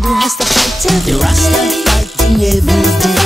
The Rasta fighting every day.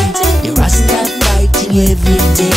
The Rasta fighting every day.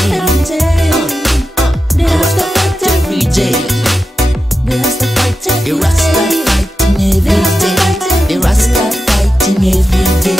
The Rasta fight every day. The Rasta fighting every day. The Rasta fighting every day.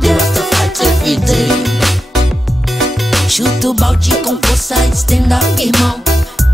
The Rasta fight every day. Chuta o balde com força, estenda irmão.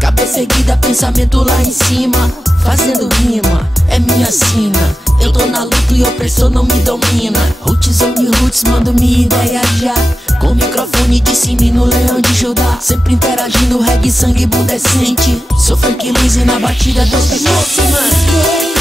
Cabeça erguida, pensamento lá em cima. Fazendo rima, é minha sina. Eu tô na luta e o opressor não me domina. Roots on roots, mando minha ideia já. Com microfone de no leão de Judá. Sempre interagindo, reggae, sangue bom decente. Sou Frank Luiz e na batida do pescoço, mano.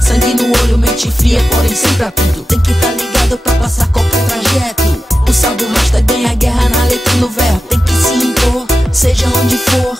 Sangue no olho, mente fria, porém sempre atento. Tem que tá ligado pra passar qualquer trajeto. O saldo rasta ganha guerra na letra no verbo. Tem que se impor, seja onde for.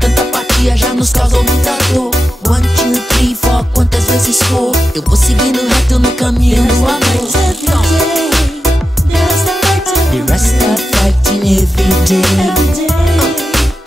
Tanta apatia já nos causou muita dor. One, two, three, four, quantas vezes for. Eu vou seguindo reto no caminho do amor. Rest every day, every day.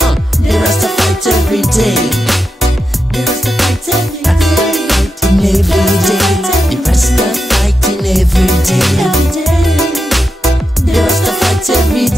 Uh, uh, rest are fight every day.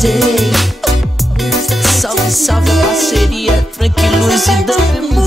Day. Salve, salve parceria, tranquilo Luiz e Dumb